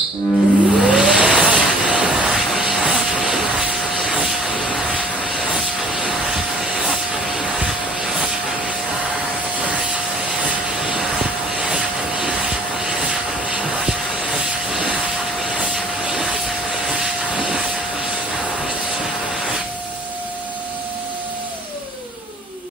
Mm-hmm.